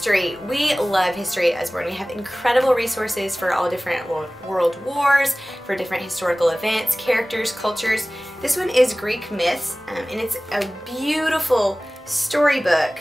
history. We love history at Usborne. We have incredible resources for all different world wars, for different historical events, characters, cultures. This one is Greek myths, um, and it's a beautiful storybook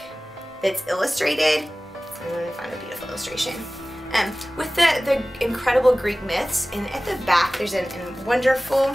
that's illustrated. I'm going to find a beautiful illustration. Um, with the, the incredible Greek myths, and at the back there's a wonderful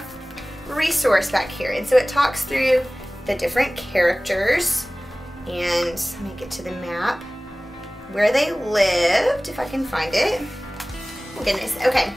resource back here. And so it talks through the different characters, and let me get to the map, where they lived, if I can find it. Oh, goodness, okay.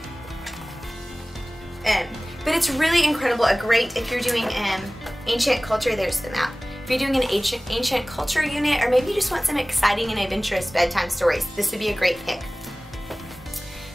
Um, but it's really incredible, a great, if you're doing um, ancient culture, there's the map. If you're doing an ancient, ancient culture unit, or maybe you just want some exciting and adventurous bedtime stories, this would be a great pick.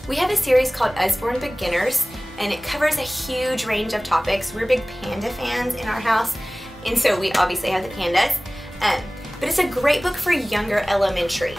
We have a series called Usborne Beginners, and it covers a huge range of topics. We're big panda fans in our house, and so we obviously have the pandas. Um, but it's a great book for younger elementary.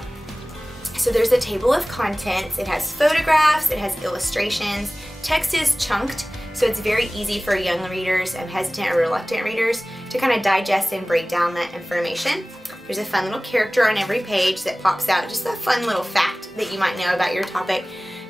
So there's a table of contents, it has photographs, it has illustrations, text is chunked, so it's very easy for young readers and hesitant or reluctant readers to kind of digest and break down that information. There's a fun little character on every page that pops out, just a fun little fact that you might know about your topic.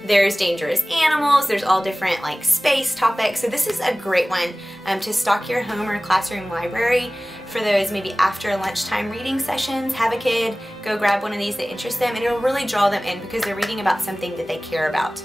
There's dangerous animals, there's all different like space topics. So this is a great one um, to stock your home or classroom library for those maybe after lunchtime reading sessions. Have a kid go grab one of these that interests them and it'll really draw them in because they're reading about something that they care about.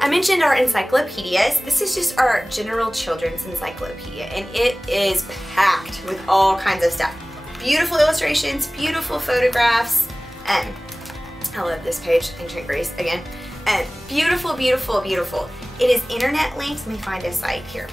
I mentioned our encyclopedias. This is just our general children's encyclopedia and it is packed with all kinds of stuff. Beautiful illustrations, beautiful photographs, and I love this page, Ancient Greece, again. And beautiful, beautiful, beautiful. It is internet links. Let me find a site here.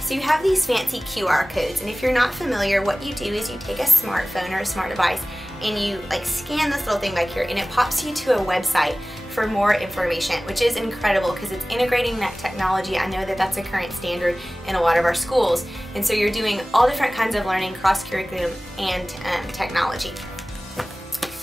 So you have these fancy QR codes, and if you're not familiar, what you do is you take a smartphone or a smart device and you like scan this little thing back here and it pops you to a website for more information, which is incredible because it's integrating that technology. I know that that's a current standard in a lot of our schools. And so you're doing all different kinds of learning, cross-curriculum, and um, technology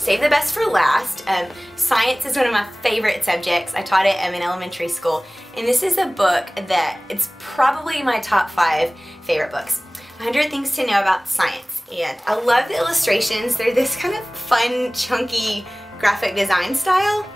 save the best for last. Um, science is one of my favorite subjects. I taught it um, in elementary school. And this is a book that it's probably my top five favorite books. 100 Things to Know About Science. And I love the illustrations. They're this kind of fun, chunky graphic design style.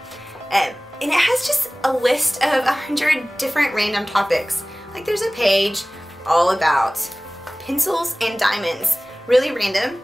Um, and it has just a list of 100 different random topics. Like there's a page all about pencils and diamonds. Really random.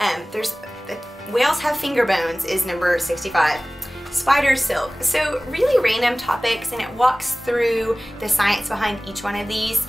Um, there's Whales have finger bones is number 65. Spider silk. So really random topics and it walks through the science behind each one of these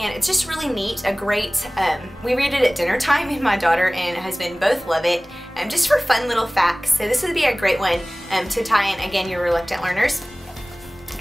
and it's just really neat, a great, um, we read it at dinner time and my daughter and husband both love it, um, just for fun little facts. So this would be a great one um, to tie in, again, your reluctant learners.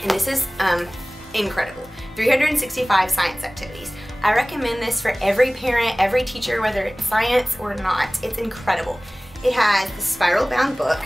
And this is um, incredible. 365 science activities. I recommend this for every parent, every teacher, whether it's science or not. It's incredible. It has a spiral bound book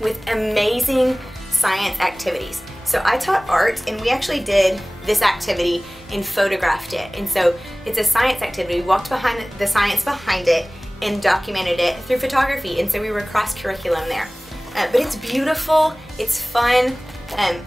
with amazing science activities. So I taught art and we actually did this activity and photographed it. And so it's a science activity. We walked behind the science behind it and documented it through photography. And so we were cross curriculum there. Uh, but it's beautiful, it's fun. Um,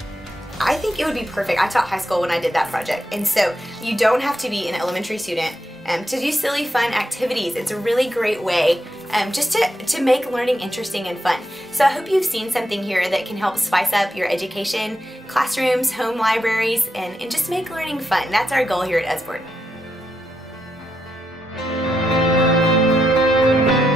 I think it would be perfect. I taught high school when I did that project. And so you don't have to be an elementary student um, to do silly fun activities. It's a really great way um, just to, to make learning interesting and fun. So I hope you've seen something here that can help spice up your education, classrooms, home libraries, and, and just make learning fun. That's our goal here at Usborne.